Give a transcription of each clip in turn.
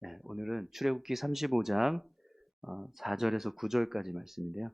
네, 오늘은 출애굽기 35장 4절에서 9절까지 말씀인데요.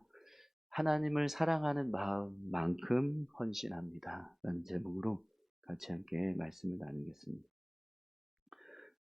하나님을 사랑하는 마음만큼 헌신합니다. 라는 제목으로 같이 함께 말씀을 나누겠습니다.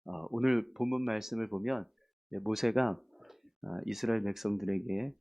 어, 오늘 본문 말씀을 보면 네, 모세가 어, 이스라엘 백성들에게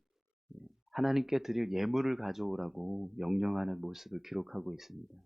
하나님께 드릴 예물을 가져오라고 명령하는 모습을 기록하고 있습니다.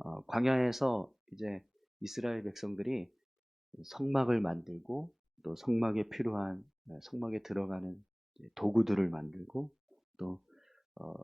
어, 광야에서 이제 이스라엘 백성들이 성막을 만들고 또 성막에 필요한 네, 성막에 들어가는 도구들을 만들고 또이 어,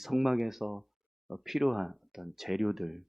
성막에서 어, 필요한 어떤 재료들,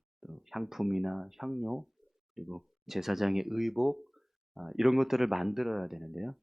향품이나 향료 그리고 제사장의 의복 아, 이런 것들을 만들어야 되는데요.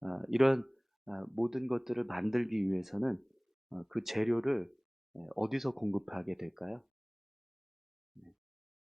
아, 이런 아, 모든 것들을 만들기 위해서는 그 재료를 네, 어디서 공급하게 될까요? 네,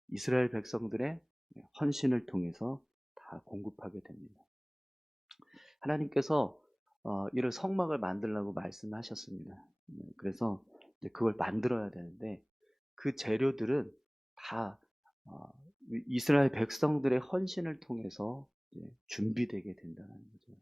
이스라엘 백성들의 헌신을 통해서 다 공급하게 됩니다. 하나님께서 어, 이런 성막을 만들라고 말씀하셨습니다. 네, 그래서 그걸 만들어야 되는데 그 재료들은 다 어, 이스라엘 백성들의 헌신을 통해서 준비되게 된다는 거죠.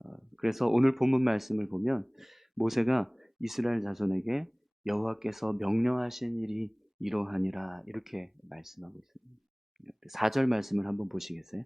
어, 그래서 오늘 본문 말씀을 보면 모세가 이스라엘 자손에게 여호와께서 명령하신 일이 이러하니라 이렇게 말씀하고 있습니다. 4절 말씀을 한번 보시겠어요?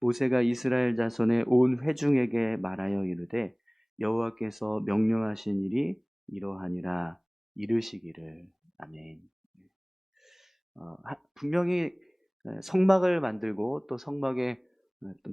모세가 이스라엘 자손의 온 회중에게 말하여 이르되 여호와께서 명령하신 일이 이러하니라 이르시기를 아멘. 어, 분명히 성막을 만들고 또 성막의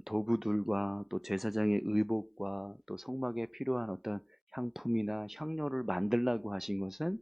도구들과 또 제사장의 의복과 또 성막에 필요한 어떤 향품이나 향료를 만들라고 하신 것은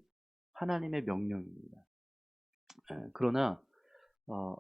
하나님의 명령입니다. 그러나 어,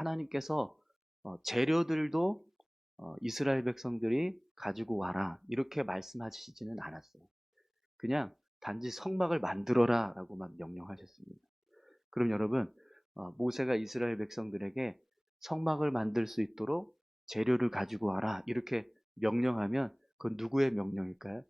하나님께서 어, 재료들도 어, 이스라엘 백성들이 가지고 와라 이렇게 말씀하시지는 않았어요. 그냥 단지 성막을 만들어라 라고만 명령하셨습니다. 그럼 여러분 어, 모세가 이스라엘 백성들에게 성막을 만들 수 있도록 재료를 가지고 와라 이렇게 명령하면 그건 누구의 명령일까요?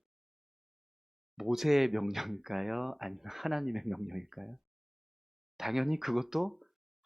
모세의 명령일까요? 아니면 하나님의 명령일까요? 당연히 그것도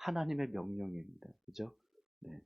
하나님의 명령입니다. 그죠? 네.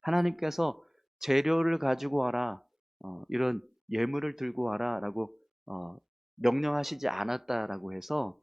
하나님께서 재료를 가지고 와라, 어, 이런 예물을 들고 와라라고 어, 명령하시지 않았다라고 해서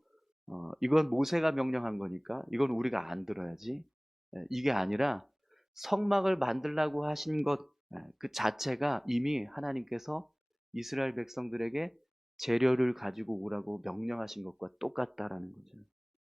어, 이건 모세가 명령한 거니까 이건 우리가 안 들어야지. 예, 이게 아니라 성막을 만들라고 하신 것그 예, 자체가 이미 하나님께서 이스라엘 백성들에게 재료를 가지고 오라고 명령하신 것과 똑같다라는 거죠.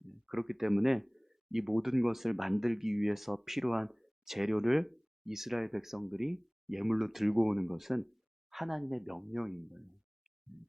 예, 그렇기 때문에 이 모든 것을 만들기 위해서 필요한 재료를 이스라엘 백성들이 예물로 들고 오는 것은 하나님의 명령인 거예요.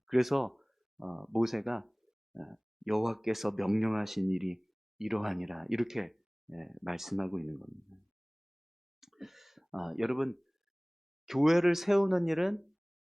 그래서 어, 모세가 어, 여호와께서 명령하신 일이 이러하니라 이렇게 예, 말씀하고 있는 겁니다. 아, 여러분 교회를 세우는 일은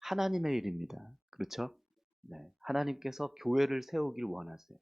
하나님의 일입니다. 그렇죠? 네, 하나님께서 교회를 세우길 원하세요.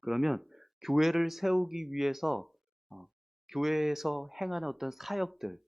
그러면 교회를 세우기 위해서 교회에서 행하는 어떤 사역들,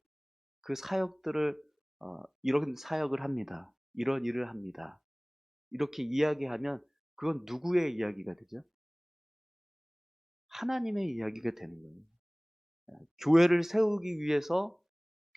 그 사역들을 어, 이런 사역을 합니다. 이런 일을 합니다. 이렇게 이야기하면 그건 누구의 이야기가 되죠? 하나님의 이야기가 되는 거예요. 아, 교회를 세우기 위해서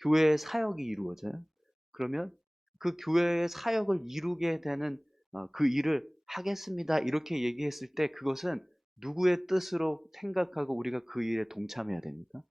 교회의 사역이 이루어져요. 그러면 그 교회의 사역을 이루게 되는 어, 그 일을 하겠습니다. 이렇게 얘기했을 때 그것은 누구의 뜻으로 생각하고 우리가 그 일에 동참해야 됩니까?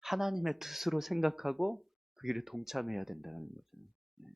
하나님의 뜻으로 생각하고 그 일에 동참해야 된다는 거죠. 네.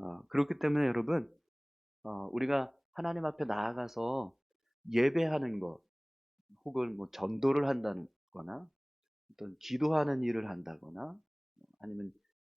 어, 그렇기 때문에 여러분, 어, 우리가 하나님 앞에 나아가서 예배하는 것, 혹은 뭐 전도를 한다거나, 어떤 기도하는 일을 한다거나, 아니면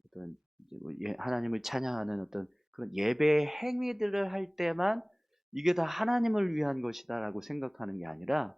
어떤 뭐 예, 하나님을 찬양하는 어떤 그런 예배 행위들을 할 때만 이게 다 하나님을 위한 것이다라고 생각하는 게 아니라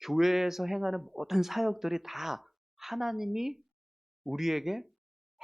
교회에서 행하는 모든 사역들이 다 하나님이 우리에게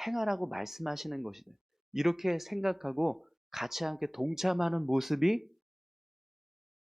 행하라고 말씀하시는 것이다. 이렇게 생각하고 같이 함께 동참하는 모습이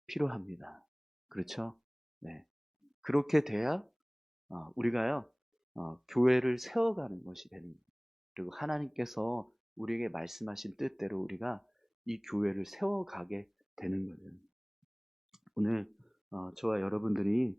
필요합니다. 그렇죠? 네. 그렇게 돼야 어, 우리가요 어, 교회를 세워가는 것이 되는. 그리고 하나님께서 우리에게 말씀하신 뜻대로 우리가 이 교회를 세워가게 되는 거예요. 오늘 어, 저와 여러분들이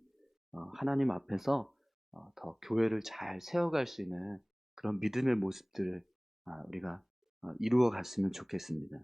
어, 하나님 앞에서 어, 더 교회를 잘 세워갈 수 있는 그런 믿음의 모습들을 아, 우리가 어, 이루어 갔으면 좋겠습니다.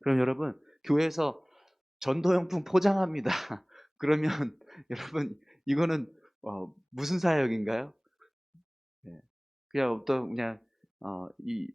그럼 여러분 교회에서 전도용품 포장합니다. 그러면 여러분 이거는 어, 무슨 사역인가요? 네. 그냥 어떤 그냥 어, 이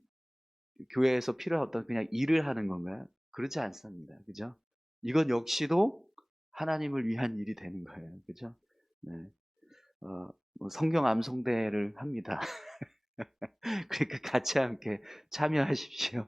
교회에서 필요한 어떤 그냥 일을 하는 건가요? 그렇지 않습니다. 그죠? 이건 역시도 하나님을 위한 일이 되는 거예요. 그죠? 네. 어, 뭐 성경 암송대를 합니다. 그러니까 같이 함께 참여하십시오.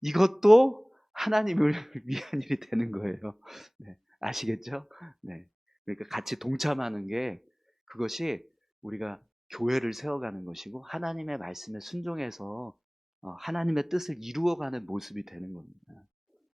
이것도 하나님을 위한 일이 되는 거예요. 네. 아시겠죠? 네. 그러니까 같이 동참하는 게 그것이 우리가 교회를 세워가는 것이고 하나님의 말씀에 순종해서 어, 하나님의 뜻을 이루어가는 모습이 되는 겁니다.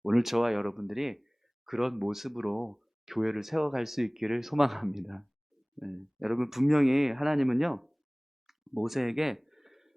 오늘 저와 여러분들이 그런 모습으로 교회를 세워갈 수 있기를 소망합니다. 네. 여러분 분명히 하나님은요 모세에게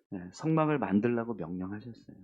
네, 성막을 만들라고 명령하셨어요.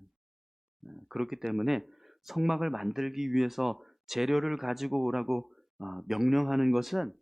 네, 그렇기 때문에 성막을 만들기 위해서 재료를 가지고 오라고 어, 명령하는 것은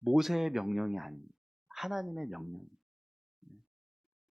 모세의 명령이 아닙니다. 하나님의 명령입니다.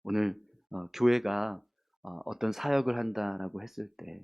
오늘 어, 교회가 어, 어떤 사역을 한다라고 했을 때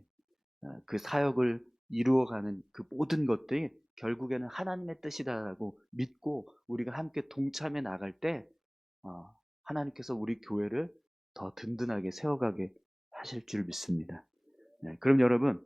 그 사역을 이루어가는 그 모든 것들이 결국에는 하나님의 뜻이다라고 믿고 우리가 함께 동참해 나갈 때 하나님께서 우리 교회를 더 든든하게 세워가게 하실 줄 믿습니다. 네, 그럼 여러분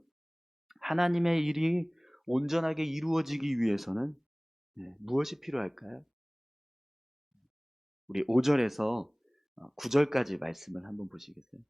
하나님의 일이 온전하게 이루어지기 위해서는 네, 무엇이 필요할까요? 우리 5절에서 9절까지 말씀을 한번 보시겠어요?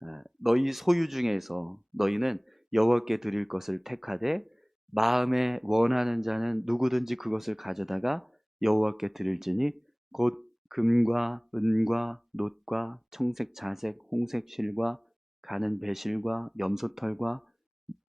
아, 너희 소유 중에서 너희는 여호와께 드릴 것을 택하되 마음에 원하는 자는 누구든지 그것을 가져다가 여호와께 드릴지니 곧 금과 은과 놋과 청색 자색 홍색 실과 가는 배실과 염소털과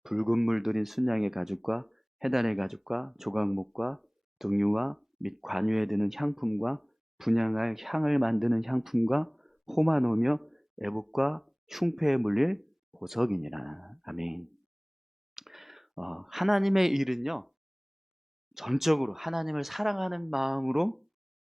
붉은 물 들인 순양의 가죽과 해달의 가죽과 조각목과 등유와 및 관유에 드는 향품과 분양할 향을 만드는 향품과 호마노며 애복과 흉패에 물릴 보석이니라. 아멘. 어, 하나님의 일은요, 전적으로 하나님을 사랑하는 마음으로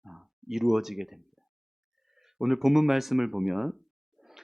어, 이루어지게 됩니다. 오늘 본문 말씀을 보면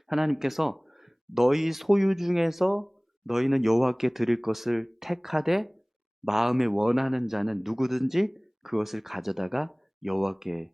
하나님께서 너희 소유 중에서 너희는 여호와께 드릴 것을 택하되 마음에 원하는 자는 누구든지 그것을 가져다가 여호와께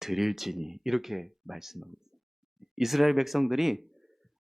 드릴지니 이렇게 말씀하고 있습니다. 이스라엘 백성들이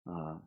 아,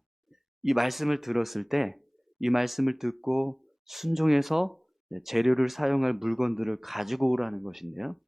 이 말씀을 들었을 때 이 말씀을 듣고 순종해서 재료를 사용할 물건들을 가지고 오라는 것인데요.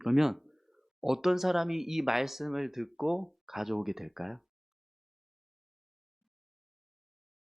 그러면 어떤 사람이 이 말씀을 듣고 가져오게 될까요?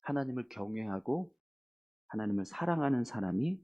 하나님을 경외하고 하나님을 사랑하는 사람이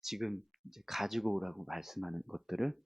지금 이제 가지고 오라고 말씀하는 것들을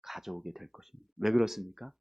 가져오게 될 것입니다. 왜 그렇습니까?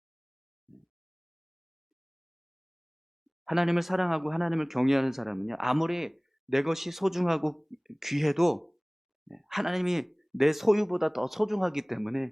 하나님을 사랑하고 하나님을 경외하는 사람은요, 아무리 내 것이 소중하고 귀해도 하나님이 내 소유보다 더 소중하기 때문에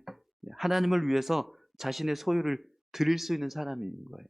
하나님을 위해서 자신의 소유를 드릴 수 있는 사람인 거예요.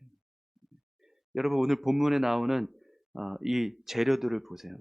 여러분 오늘 본문에 나오는 어, 이 재료들을 보세요.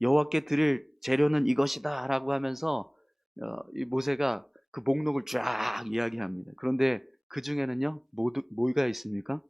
여호와께 드릴 재료는 이것이다라고 하면서 어, 이 모세가 그 목록을 쫙 이야기합니다. 그런데 그 중에는요, 모두, 뭐가 있습니까?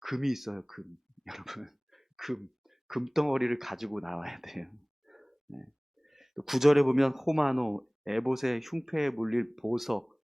금이 있어요, 금. 여러분. 금. 금덩어리를 가지고 나와야 돼요. 네. 구절에 보면 호마노, 에봇의 흉패에 물릴 보석,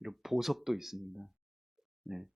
이런 보석도 있습니다. 네.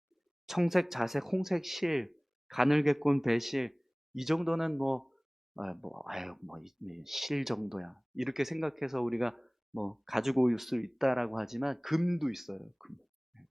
청색, 자색, 홍색 실, 가늘게 꼰 배실, 이 정도는 뭐, 아, 뭐, 아유, 뭐, 실 정도야. 이렇게 생각해서 우리가 뭐 가지고 올 수 있다라고 하지만 금도 있어요. 금.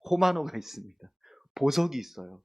호마노가 있습니다. 보석이 있어요.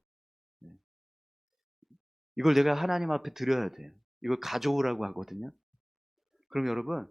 네. 이걸 내가 하나님 앞에 드려야 돼요. 이걸 가져오라고 하거든요. 그럼 여러분,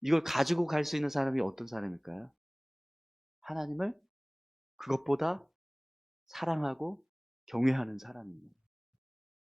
이걸 가지고 갈 수 있는 사람이 어떤 사람일까요? 하나님을 그것보다 사랑하고 경외하는 사람입니다.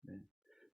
네.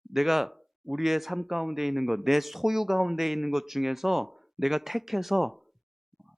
내가 우리의 삶 가운데 있는 것, 내 소유 가운데 있는 것 중에서 내가 택해서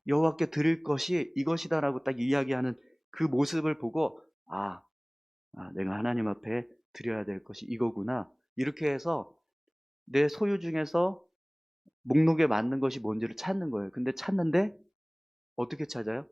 여호와께 드릴 것이 이것이다라고 딱 이야기하는 그 모습을 보고 아, 아, 내가 하나님 앞에 드려야 될 것이 이거구나 이렇게 해서 내 소유 중에서 목록에 맞는 것이 뭔지를 찾는 거예요. 근데 찾는데 어떻게 찾아요?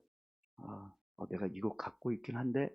아, 어, 내가 이거 갖고 있긴 한데,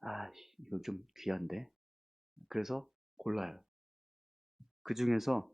아, 이거 좀 귀한데. 그래서 골라요. 그 중에서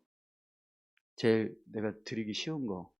제일 내가 드리기 쉬운 거,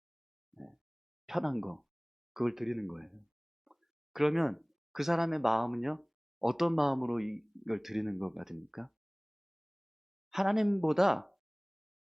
예, 편한 거, 그걸 드리는 거예요. 그러면 그 사람의 마음은요, 어떤 마음으로 이걸 드리는 것 같습니까? 하나님보다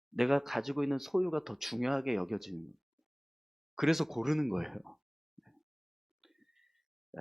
내가 가지고 있는 소유가 더 중요하게 여겨지는 거예요. 그래서 고르는 거예요.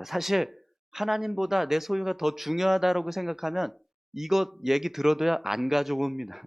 사실 하나님보다 내 소유가 더 중요하다고 생각하면 이것 얘기 들어도야 안 가져옵니다.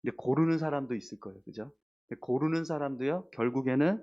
근데 고르는 사람도 있을 거예요. 그죠? 고르는 사람도요, 결국에는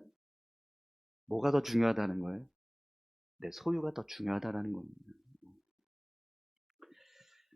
뭐가 더 중요하다는 거예요? 내 소유가 더 중요하다는 겁니다.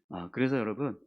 아, 그래서 여러분,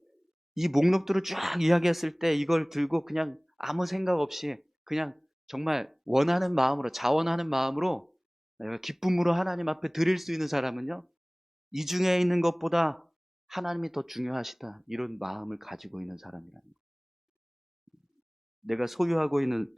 이 목록들을 쫙 이야기했을 때 이걸 들고 그냥 아무 생각 없이 그냥 정말 원하는 마음으로, 자원하는 마음으로 기쁨으로 하나님 앞에 드릴 수 있는 사람은요, 이 중에 있는 것보다 하나님이 더 중요하시다. 이런 마음을 가지고 있는 사람이라는 거예요. 내가 소유하고 있는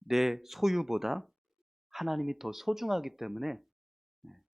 내 소유보다 하나님이 더 소중하기 때문에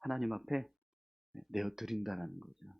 하나님 앞에 내어 드린다는 거죠.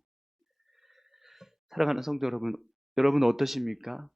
사랑하는 성도 여러분, 여러분 어떠십니까?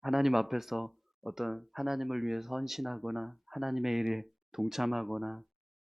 하나님 앞에서 어떤 하나님을 위해서 헌신하거나 하나님의 일에 동참하거나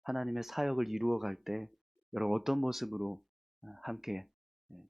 하나님의 사역을 이루어 갈 때 여러분 어떤 모습으로 함께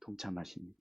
동참하십니까?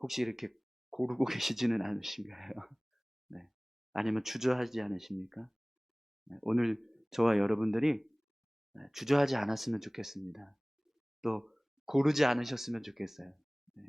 혹시 이렇게 고르고 계시지는 않으신가요? 네. 아니면 주저하지 않으십니까? 네. 오늘 저와 여러분들이 주저하지 않았으면 좋겠습니다. 또 고르지 않으셨으면 좋겠어요. 네.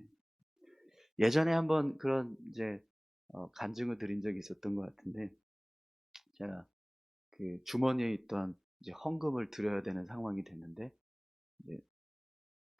예전에 한번 그런 이제 어, 간증을 드린 적이 있었던 것 같은데 제가 그 주머니에 있던 이제 헌금을 드려야 되는 상황이 됐는데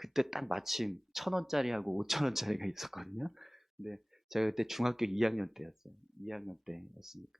그때 딱 마침 천 원짜리하고 오천 원짜리가 있었거든요. 근데 제가 그때 중학교 2학년 때였어요. 2학년 때였으니까.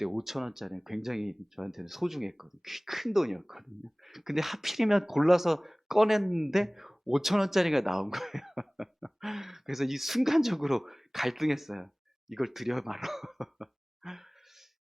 그때 5천 원짜리 굉장히 저한테는 소중했거든요. 큰 돈이었거든요. 근데 하필이면 골라서 꺼냈는데 5천 원짜리가 나온 거예요. 그래서 이 순간적으로 갈등했어요. 이걸 드려 말어.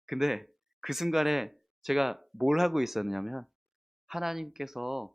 근데 그 순간에 제가 뭘 하고 있었냐면 하나님께서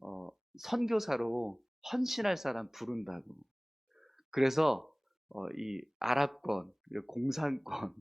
어, 선교사로 헌신할 사람 부른다고. 그래서 어, 이 아랍권, 공산권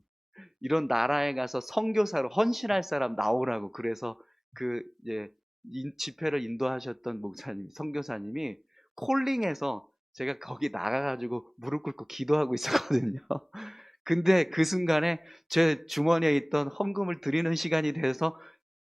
이런 나라에 가서 선교사로 헌신할 사람 나오라고 그래서 그 이제 인, 집회를 인도하셨던 목사님, 선교사님이 콜링해서 제가 거기 나가가지고 무릎 꿇고 기도하고 있었거든요. 근데 그 순간에 제 주머니에 있던 헌금을 드리는 시간이 돼서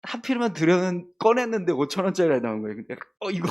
하필이면 드려는 꺼냈는데 5천 원짜리가 나온 거예요. 근데 어 이거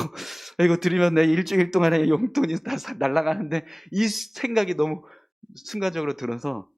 이거 드리면 내 일주일 동안에 용돈이 다 날라가는데 이 생각이 너무 순간적으로 들어서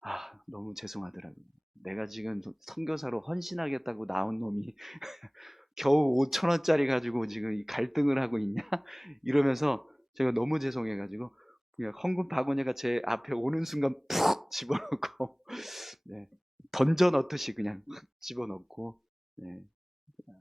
아 너무 죄송하더라고요. 내가 지금 선교사로 헌신하겠다고 나온 놈이 겨우 5천 원짜리 가지고 지금 이 갈등을 하고 있냐 이러면서 제가 너무 죄송해가지고 그냥 헌금 바구니가 제 앞에 오는 순간 푹 집어넣고 네, 던져 넣듯이 그냥 확 집어넣고 네,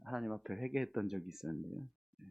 하나님 앞에 회개했던 적이 있었는데요. 네.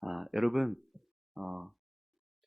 아, 여러분 어,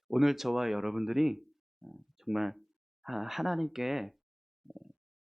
오늘 저와 여러분들이 어, 정말 하나님께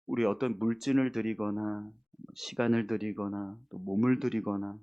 우리 어떤 물질을 드리거나 시간을 드리거나 또 몸을 드리거나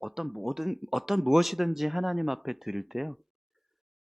어떤 모든 어떤 무엇이든지 하나님 앞에 드릴 때요.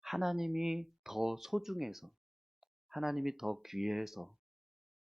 하나님이 더 소중해서 하나님이 더 귀해서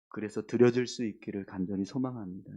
그래서 드려질 수 있기를 간절히 소망합니다.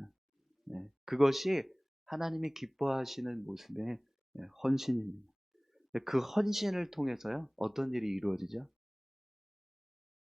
네, 그것이 하나님이 기뻐하시는 모습의 네, 헌신입니다. 그 헌신을 통해서요 어떤 일이 이루어지죠?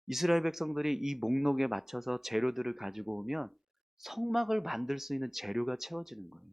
이스라엘 백성들이 이 목록에 맞춰서 재료들을 가지고 오면 성막을 만들 수 있는 재료가 채워지는 거예요.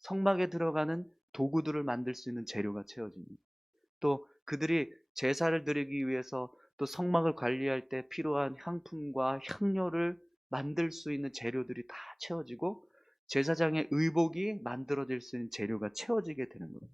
성막에 들어가는 도구들을 만들 수 있는 재료가 채워집니다. 또 그들이 제사를 드리기 위해서 또 성막을 관리할 때 필요한 향품과 향료를 만들 수 있는 재료들이 다 채워지고 제사장의 의복이 만들어질 수 있는 재료가 채워지게 되는 거예요.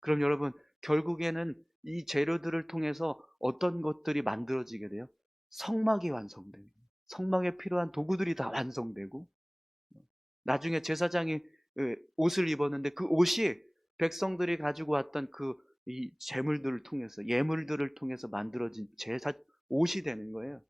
그럼 여러분 결국에는 이 재료들을 통해서 어떤 것들이 만들어지게 돼요? 성막이 완성돼요. 성막에 필요한 도구들이 다 완성되고 나중에 제사장이 옷을 입었는데 그 옷이 백성들이 가지고 왔던 그 이 재물들을 통해서 예물들을 통해서 만들어진 제사 옷이 되는 거예요.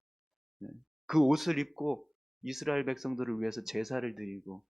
네. 그 옷을 입고 이스라엘 백성들을 위해서 제사를 드리고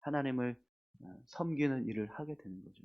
하나님을 어, 섬기는 일을 하게 되는 거죠.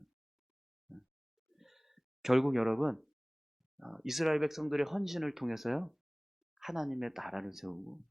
어. 결국 여러분 어, 이스라엘 백성들의 헌신을 통해서요 하나님의 나라를 세우고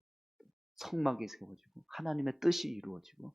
성막이 세워지고 하나님의 뜻이 이루어지고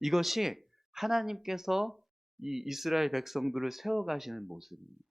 이것이 하나님께서 이 이스라엘 백성들을 세워가시는 모습입니다.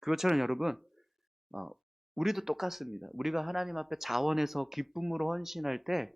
그것처럼 여러분 어, 우리도 똑같습니다. 우리가 하나님 앞에 자원해서 기쁨으로 헌신할 때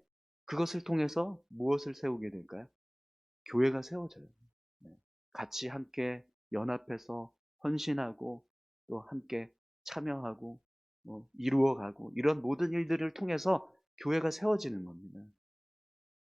그것을 통해서 무엇을 세우게 될까요? 교회가 세워져요. 네. 같이 함께 연합해서 헌신하고 또 함께 참여하고 뭐 이루어가고 이런 모든 일들을 통해서 교회가 세워지는 겁니다.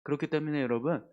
그렇기 때문에 여러분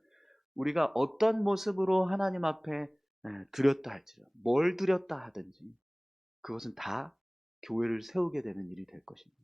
우리가 어떤 모습으로 하나님 앞에 예, 드렸다 할지라 뭘 드렸다 하든지 그것은 다 교회를 세우게 되는 일이 될 것입니다.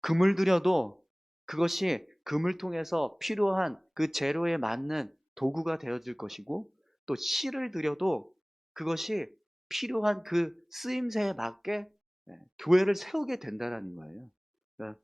금을 들여도 그것이 금을 통해서 필요한 그 재료에 맞는 도구가 되어질 것이고 또 실을 들여도 그것이 필요한 그 쓰임새에 맞게 예, 교회를 세우게 된다라는 거예요. 그러니까,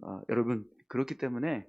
어, 여러분 그렇기 때문에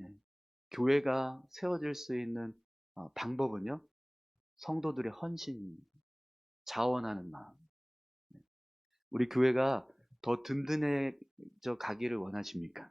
예, 교회가 세워질 수 있는 어, 방법은요 성도들의 헌신, 자원하는 마음. 네. 우리 교회가 더 든든해져 가기를 원하십니까?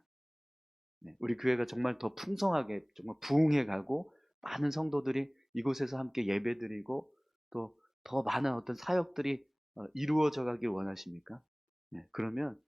네, 우리 교회가 정말 더 풍성하게 정말 부흥해 가고 많은 성도들이 이곳에서 함께 예배드리고 또 더 많은 어떤 사역들이 어, 이루어져 가길 원하십니까? 네, 그러면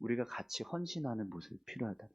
우리가 같이 헌신하는 모습이 필요하다.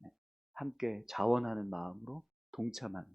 네, 함께 자원하는 마음으로 동참하는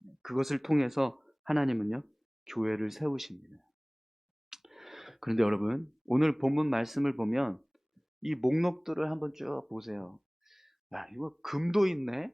네, 그것을 통해서 하나님은요 교회를 세우십니다. 그런데 여러분 오늘 본문 말씀을 보면 이 목록들을 한번 쭉 보세요. 야 이거 금도 있네.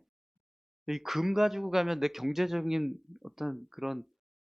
이 금 가지고 가면 내 경제적인 어떤 그런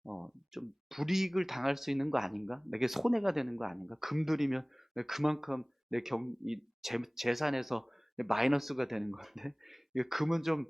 어, 좀 불이익을 당할 수 있는 거 아닌가? 내게 손해가 되는 거 아닌가? 금 들이면 그만큼 내 경, 이 재, 재산에서 마이너스가 되는 건데, 이 금은 좀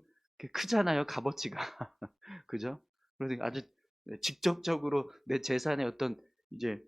크잖아요, 값어치가. 그죠? 그래서 아주 직접적으로 내 재산의 어떤 이제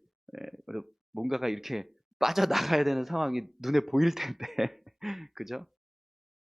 뭔가가 이렇게 빠져나가야 되는 상황이 눈에 보일 텐데. 그죠?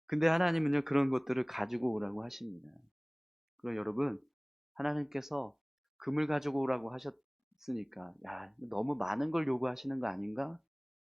근데 하나님은요, 그런 것들을 가지고 오라고 하십니다. 그럼 여러분, 하나님께서 금을 가지고 오라고 하셨으니까, 야, 너무 많은 걸 요구하시는 거 아닌가?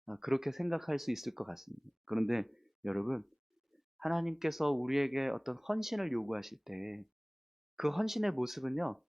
아, 그렇게 생각할 수 있을 것 같습니다. 그런데 여러분, 하나님께서 우리에게 어떤 헌신을 요구하실 때, 그 헌신의 모습은요,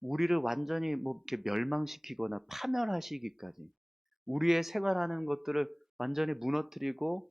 우리를 완전히 뭐 이렇게 멸망시키거나 파멸하시기까지, 우리의 생활하는 것들을 완전히 무너뜨리고,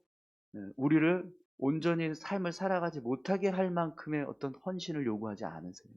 예, 우리를 온전히 삶을 살아가지 못하게 할 만큼의 어떤 헌신을 요구하지 않으세요.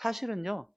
네. 사실은요,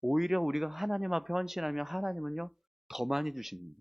오히려 우리가 하나님 앞에 헌신하면 하나님은요, 더 많이 주십니다.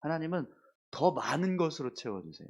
하나님은 더 많은 것으로 채워주세요.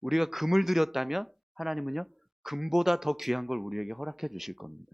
우리가 금을 드렸다면 하나님은요, 금보다 더 귀한 걸 우리에게 허락해 주실 겁니다.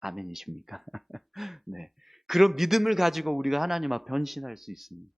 아멘이십니까? 네. 그런 믿음을 가지고 우리가 하나님 앞에 헌신할 수 있습니다.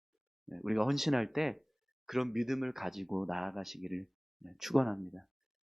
네. 우리가 헌신할 때 그런 믿음을 가지고 나아가시기를 네, 축원합니다.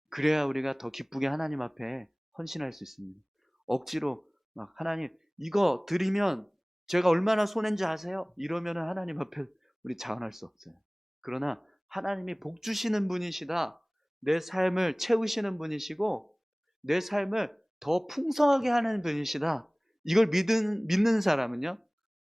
그래야 우리가 더 기쁘게 하나님 앞에 헌신할 수 있습니다. 억지로 막 하나님 이거 드리면 제가 얼마나 손해인지 아세요? 이러면 하나님 앞에 우리 자원할 수 없어요. 그러나 하나님이 복 주시는 분이시다. 내 삶을 채우시는 분이시고 내 삶을 더 풍성하게 하는 분이시다. 이걸 믿은, 믿는 사람은요.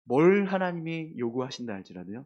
뭘 하나님이 요구하신다 할지라도요.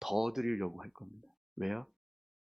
더 드리려고 할 겁니다. 왜요?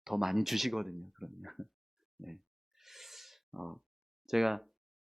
더 많이 주시거든요. 그러면. 네. 어, 제가,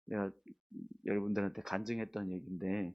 제가 여러분들한테 간증했던 얘기인데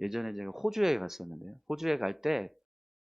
예전에 제가 호주에 갔었는데요. 호주에 갈 때,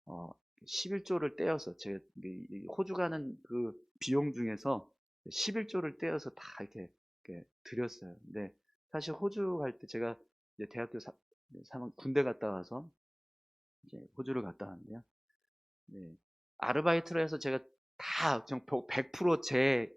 어, 11조를 떼어서, 제가 호주 가는 그 비용 중에서 11조를 떼어서 다 이렇게, 이렇게 드렸어요. 근데 사실 호주 갈 때 제가 이제 대학교 3학 군대 갔다 와서 이제 호주를 갔다 왔는데요. 네. 아르바이트로 해서 제가 다 100%제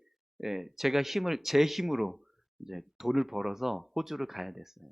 예, 제가 힘을 제 힘으로 이제 돈을 벌어서 호주를 가야 됐어요.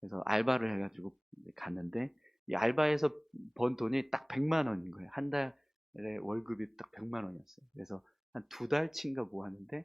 그래서 알바를 해가지고 갔는데 이 알바에서 번 돈이 딱 100만 원인 거예요. 한 달에 월급이 딱 100만 원이었어요. 그래서 한 두 달치인가 뭐 하는데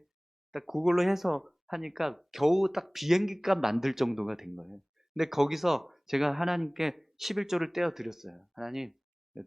딱 그걸로 해서 하니까 겨우 딱 비행기 값 만들 정도가 된 거예요. 근데 거기서 제가 하나님께 11조를 떼어 드렸어요. 하나님,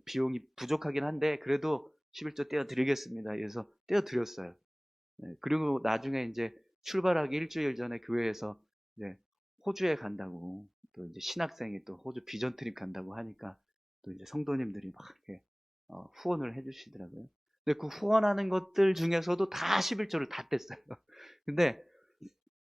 비용이 부족하긴 한데 그래도 11조 떼어 드리겠습니다. 그래서 떼어 드렸어요. 네, 그리고 나중에 이제 출발하기 일주일 전에 교회에서 이제 호주에 간다고 또 이제 신학생이 또 호주 비전 트립 간다고 하니까 또 이제 성도님들이 막 이렇게 어, 후원을 해주시더라고요. 근데 그 후원하는 것들 중에서도 다 11조를 다 뗐어요. 근데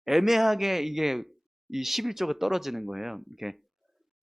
애매하게 이게 이 11조가 떨어지는 거예요. 이렇게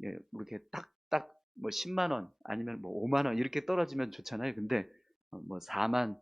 예, 뭐 이렇게 딱딱 뭐 10만 원 아니면 뭐 5만 원 이렇게 떨어지면 좋잖아요. 근데 어, 뭐 4만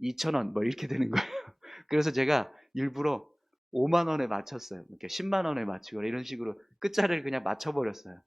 2천 원 뭐 이렇게 되는 거예요. 그래서 제가 일부러 5만 원에 맞췄어요. 이렇게 10만 원에 맞추고 이런 식으로 끝자리를 그냥 맞춰버렸어요.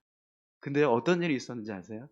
근데 어떤 일이 있었는지 아세요?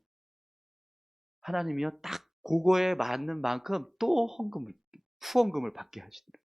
하나님이요 딱 그거에 맞는 만큼 또 헌금을 후원금을 받게 하시더라고요.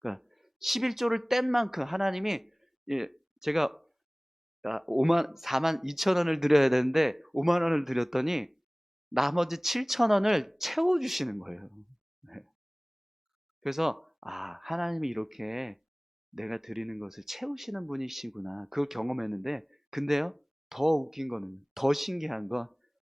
그러니까 11조를 뗀 만큼 하나님이 예, 제가 5만 4만 2천 원을 드려야 되는데 5만 원을 드렸더니 나머지 7천 원을 채워 주시는 거예요. 네. 그래서 아, 하나님이 이렇게 내가 드리는 것을 채우시는 분이시구나. 그걸 경험했는데 근데요. 더 웃긴 거는 더 신기한 건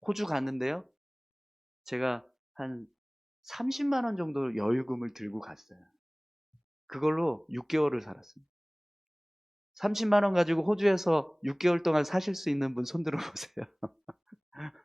호주 갔는데요. 제가 한 30만 원 정도 여유금을 들고 갔어요. 그걸로 6개월을 살았습니다. 30만 원 가지고 호주에서 6개월 동안 사실 수 있는 분 손들어 보세요.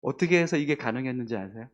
어떻게 해서 이게 가능했는지 아세요?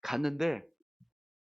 갔는데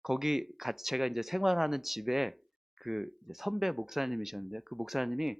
거기 같이 제가 이제 생활하는 집에 그 선배 목사님이셨는데 그 목사님이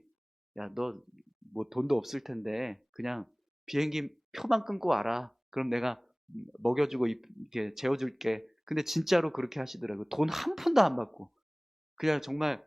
야 너 뭐 돈도 없을 텐데 그냥 비행기 표만 끊고 와라. 그럼 내가 먹여주고 이렇게 재워줄게. 근데 진짜로 그렇게 하시더라고요. 돈한 푼도 안 받고 그냥 정말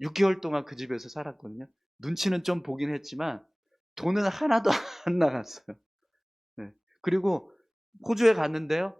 6개월 동안 그 집에서 살았거든요. 눈치는 좀 보긴 했지만 돈은 하나도 안 나갔어요. 네. 그리고 호주에 갔는데요.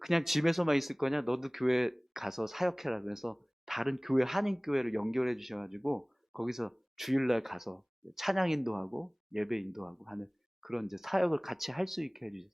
그냥 집에서만 있을 거냐? 너도 교회 가서 사역해라. 그래서 다른 교회 한인 교회를 연결해 주셔가지고 거기서 주일날 가서 찬양 인도하고 예배 인도하고 하는 그런 이제 사역을 같이 할 수 있게 해주셨어요.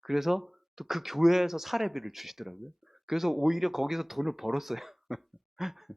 그래서 또 그 교회에서 사례비를 주시더라고요. 그래서 오히려 거기서 돈을 벌었어요.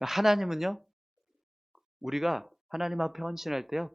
하나님은요, 우리가 하나님 앞에 헌신할 때요,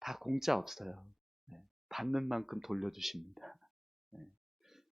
다 공짜 없어요. 네, 받는 만큼 돌려주십니다.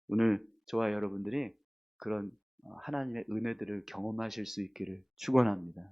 네, 오늘 저와 여러분들이 그런 어, 하나님의 은혜들을 경험하실 수 있기를 축원합니다.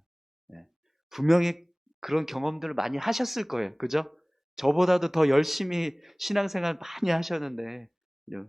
네, 분명히 그런 경험들을 많이 하셨을 거예요. 그죠? 저보다도 더 열심히 신앙생활 많이 하셨는데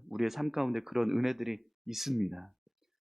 우리의 삶 가운데 그런 은혜들이 있습니다.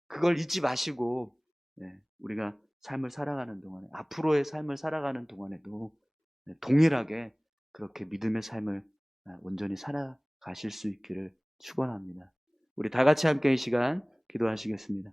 그걸 잊지 마시고 네, 우리가 삶을 살아가는 동안에 앞으로의 삶을 살아가는 동안에도 네, 동일하게 그렇게 믿음의 삶을 아, 온전히 살아가실 수 있기를 축원합니다. 우리 다 같이 함께 이 시간 기도하시겠습니다.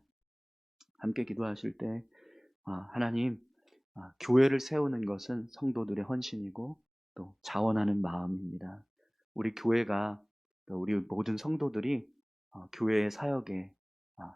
함께 기도하실 때 아, 하나님 아, 교회를 세우는 것은 성도들의 헌신이고 또 자원하는 마음입니다. 우리 교회가 우리 모든 성도들이 어, 교회의 사역에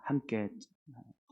함께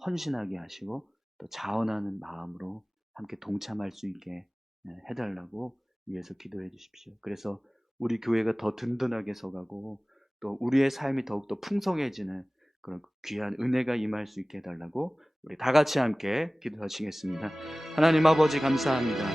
헌신하게 하시고 또 자원하는 마음으로 함께 동참할 수 있게 네, 해달라고 위해서 기도해 주십시오. 그래서 우리 교회가 더 든든하게 서가고 또 우리의 삶이 더욱더 풍성해지는 그런 귀한 은혜가 임할 수 있게 해달라고 우리 다 같이 함께 기도하시겠습니다. 하나님 아버지 감사합니다.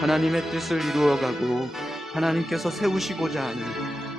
하나님의 뜻을 이루어가고 하나님께서 세우시고자 하는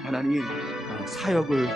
하나님 어, 사역을